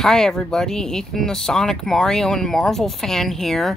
Hi everybody, Ethan the Sonic, Mario, and Marvel fan here,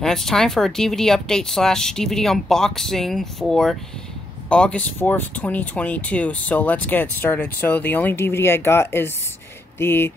and it's time for a DVD update slash DVD unboxing for August 4th, 2022, so let's get started. So the only DVD I got is the,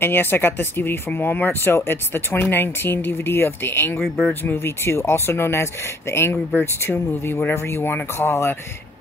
and yes, I got this DVD from Walmart, so it's the 2019 DVD of the Angry Birds movie 2, also known as the Angry Birds 2 movie, whatever you want to call it,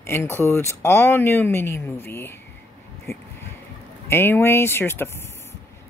includes all new mini movie. Anyways, here's the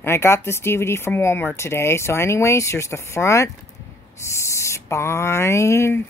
and I got this DVD from Walmart today. So anyways, here's the front, spine,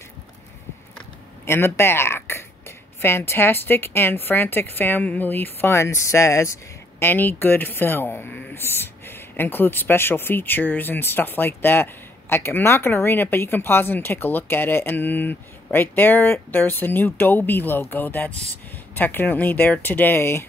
and the back. Fantastic and Frantic Family Fun says, any good films. Include special features and stuff like that. I'm not going to read it, but you can pause and take a look at it. And right there, there's the new Dolby logo that's technically there today.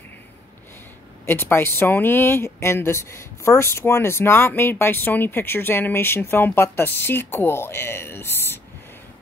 It's by Sony, and this first one is not made by Sony Pictures Animation Film, but the sequel is.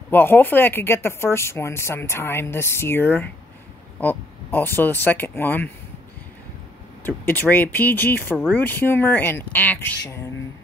Well, hopefully I could get the first one sometime this year. Also, the second one. It's rated PG for rude humor and action.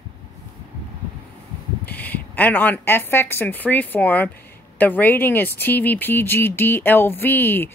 And on FX and Freeform, the rating is TV PG DLV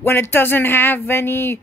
when it doesn't have any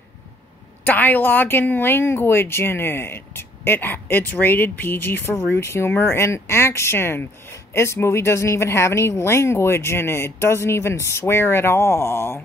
dialogue and language in it. It it's rated PG for rude humor and action. This movie doesn't even have any language in it. It doesn't even swear at all.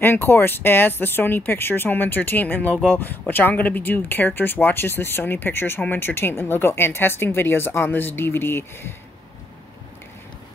And of course, it has the Sony Pictures Home Entertainment logo, which I'm going to be doing characters watches the Sony Pictures Home Entertainment logo and testing videos on this DVD.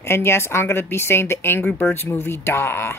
And yes, I'm going to be saying the Angry Birds movie, da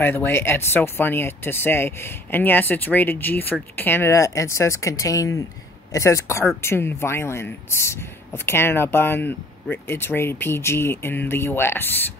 by the way. It's so funny to say. And yes, it's rated G for Canada. It says contain, it says cartoon violence of Canada, but it's rated PG in the US.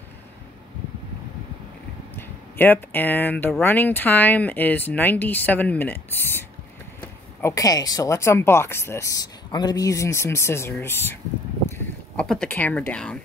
Yep, and the running time is 97 minutes. Okay, so let's unbox this. I'm going to be using some scissors. I'll put the camera down.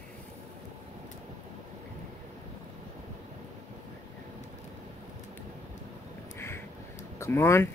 Come on.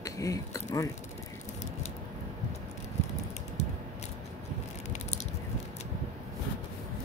Okay, come on.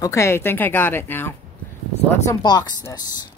Okay, I think I got it now. So let's unbox this.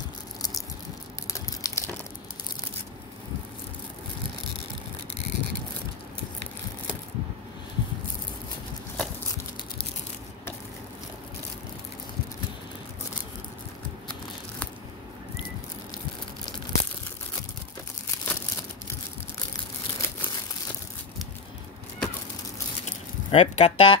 Alright, got that.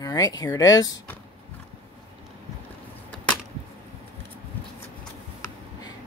Alright, here it is.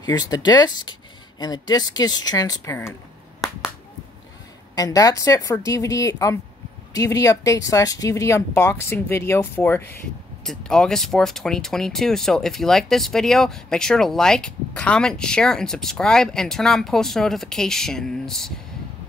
Here's the disc, and the disc is transparent. And that's it for DVD um DVD update slash DVD unboxing video for August 4th, 2022. So if you like this video, make sure to like, comment, share, and subscribe, and turn on post notifications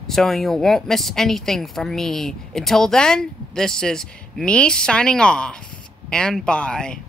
so you won't miss anything from me. Until then, this is me signing off, and bye.